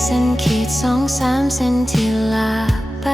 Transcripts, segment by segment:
สองสามเส้นที่ลาไป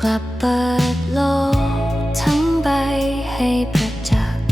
กลับเปิดโลกทั้งใบให้ประจักษ์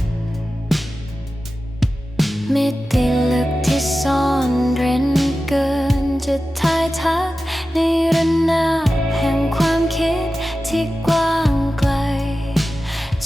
มิติลึกที่ซ่อนเร้นเกินจะทายทักในระนาบแห่งความคิดที่กว้างไกล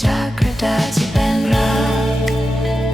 จากกระดาษที่เป็นรัก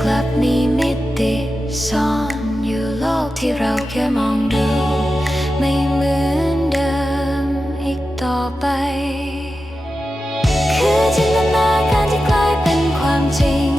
กลับมีมิติซ่อนอยู่โลกที่เราแค่มองดู ไป คือจินตนาการที่กลายเป็นความจริง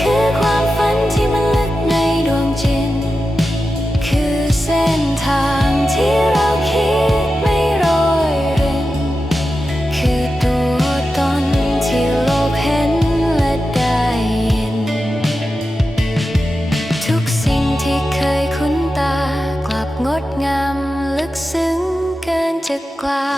คือความฝันที่มันลึกในดวงจิต คือเส้นทางที่เราคิดไม่โรยริน คือตัวตนที่โลกเห็นและได้ยิน ทุกสิ่งที่เคยคุ้นตากลับงดงาม กซึ้งเกินจะกล่า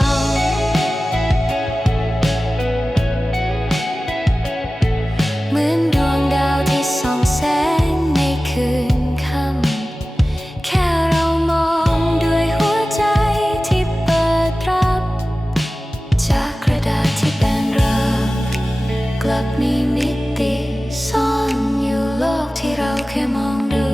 ว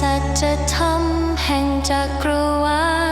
สัจธรรมแห่งจักรวาล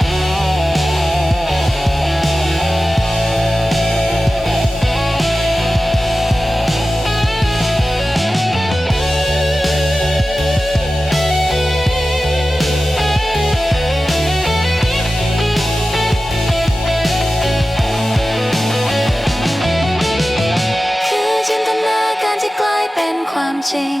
จริง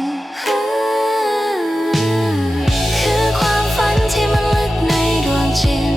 คือความฝันที่มันลึกในดวงจิต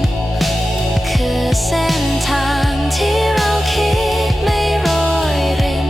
คือเส้นทางที่เราคิดไม่โอยริน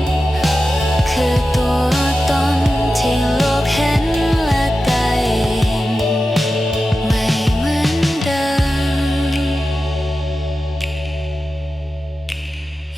คือตัวตนที่โลกเห็นและได้ไม่เหมือนเดิม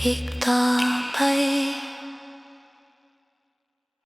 อีกต่อไป